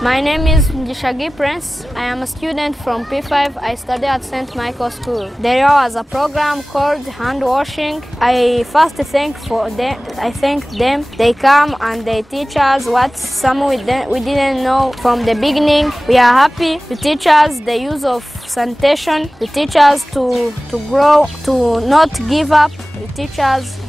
My name is Njishagi Prince. I am a student from P5. I study at St. Michael School. There was a program called hand washing. I first thank for them. I thank them. They come and they teach us what some we, we didn't know from the beginning. We are happy to teach us the use of sanitation. To teach us to to grow, to not give up. To teach us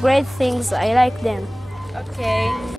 great things. I like them. Okay.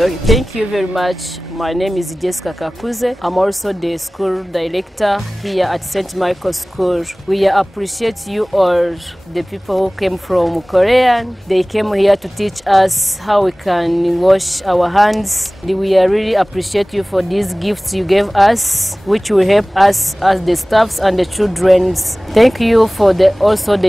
So thank you very much. My name is Jessica Kakuze. I'm also the school director here at St. Michael School. We appreciate you all, the people who came from Korea. They came here to teach us how we can wash our hands. We really appreciate you for these gifts you gave us, which will help us as the staffs and the children. Thank you for the also the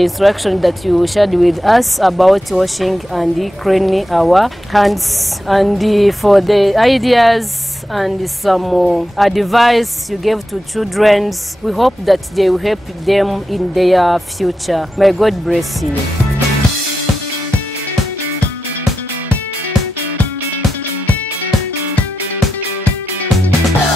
instruction that you shared with us about washing and cleaning our hands and the, for the ideas and some uh, advice you gave to children. We hope that they will help them in their future. May God bless you.